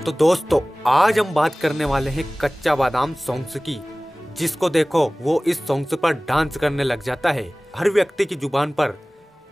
तो दोस्तों, आज हम बात करने वाले हैं कच्चा बादाम सॉन्ग्स की। जिसको देखो, वो इस सॉन्ग्स पर डांस करने लग जाता है। हर व्यक्ति की ज़ुबान पर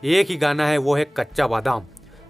एक ही गाना है, वो है कच्चा बादाम।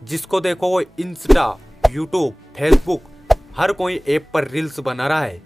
जिसको देखो, वो इंस्टा यूट्यूब फेसबुक हर कोई ऐप पर रील्स बना रहा है।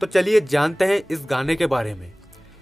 तो चलिए जानते हैं इस गाने के बारे में।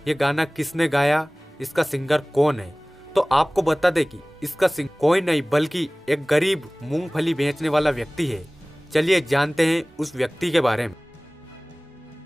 ये गाना किसने गाया? इसका सिंगर कौन है? तो आपको बता दे कि इसका सिंग, कोई नहीं, बल्कि एक गरीब मूंगफली बेचने वाला व्यक्ति है। चलिए जानते हैं उस व्यक्ति के बारे में।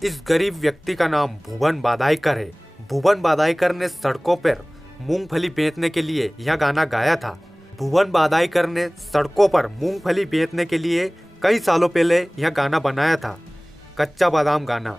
इस गरीब व्यक्ति का नाम भुवन बादाईकर है। भुवन बादाईकर ने सड़कों पर मूंगफली बेचने के लिए यह गाना गाया था। भुवन बादाईकर ने सड़कों पर मूंगफली बेचने के लिए कई सालों पहले यह गाना बनाया था। कच्चा बादाम गाना।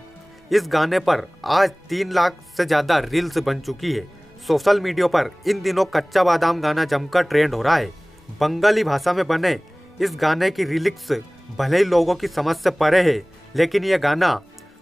इस गाने पर आज तीन लाख से ज़्यादा रील्स बन चुकी है। सोशल मीडिया पर इन दिनों कच्चा बादाम गाना जमकर ट्रेंड हो रहा है। बंगाली भाषा में बने इस गाने की रिलिक्स भले ही लोगों की समझ से परे है, लेकिन यह गाना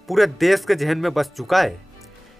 पूरे देश के जहन में बस चुका है।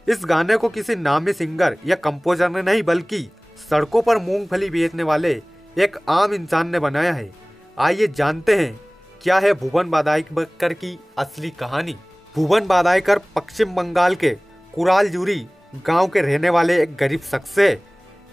इस गाने को किसी नामी सिंगर या कंपोजर ने नहीं, बल्कि सड़कों पर मूंगफली बेचने वाले एक आम इंसान ने बनाया है। आइए जानते हैं, क्या है भुवन बादाईकर की असली कहानी। भुवन बादाईकर पश्चिम बंगाल के कुरालजुरी गाँव के रहने वाले एक गरीब शख्स से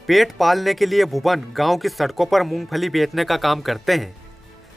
पेट पालने के लिए भुवन गाँव की सड़कों पर मूंगफली बेचने का काम करते हैं।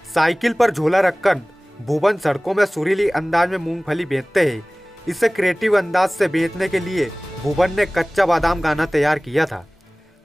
साइकिल पर झोला रखकर भुवन सड़कों में सुरीली अंदाज में मूंगफली बेचते हैं। इसे क्रिएटिव अंदाज से बेचने के लिए भुवन ने कच्चा बादाम गाना तैयार किया था।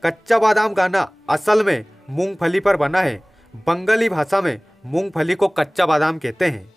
कच्चा बादाम गाना असल में मूंगफली पर बना है। बंगाली भाषा में मूंगफली को कच्चा बादाम कहते हैं।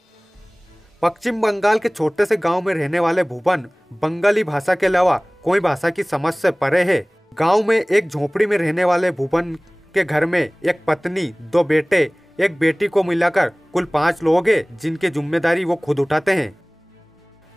पश्चिम बंगाल के छोटे से गाँव में रहने वाले भुवन बंगाली भाषा के अलावा कोई भाषा की समझ से परे है। गाँव में एक झोपड़ी में रहने वाले भुवन के घर में एक पत्नी, दो बेटे, एक बेटी को मिलाकर कुल पाँच लोग हैं, जिनकी ज़िम्मेदारी वो खुद उठाते हैं।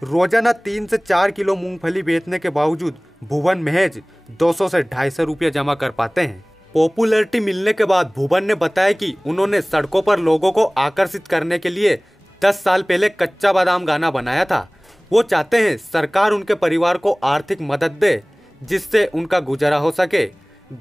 रोज़ाना तीन से चार किलो मूंगफली बेचने के बावजूद भुवन महज 200 से ढाई सौ रुपया जमा कर पाते हैं। पॉपुलैरिटी मिलने के बाद भुवन ने बताया कि उन्होंने सड़कों पर लोगों को आकर्षित करने के लिए 10 साल पहले कच्चा बादाम गाना बनाया था। वो चाहते हैं सरकार उनके परिवार को आर्थिक मदद दे, जिससे उनका गुजारा हो सके।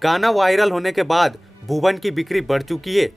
गाना वायरल होने के बाद भुवन की बिक्री बढ़ चुकी है।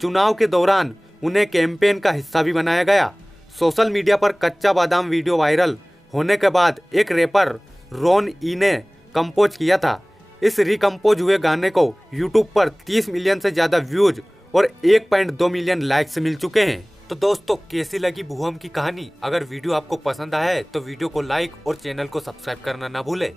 चुनाव के दौरान उन्हें कैंपेन का हिस्सा भी बनाया गया। सोशल मीडिया पर कच्चा बादाम वीडियो वायरल होने के बाद एक रेपर, रोन ई, ने कंपोज किया था। इस रिकम्पोज हुए गाने को यूट्यूब पर 30 मिलियन से ज़्यादा व्यूज़ और 1.2 मिलियन लाइक्स मिल चुके हैं। तो दोस्तों, कैसी लगी भूहम की कहानी? अगर वीडियो आपको पसंद आया है तो वीडियो को लाइक और चैनल को सब्सक्राइब करना ना भूले।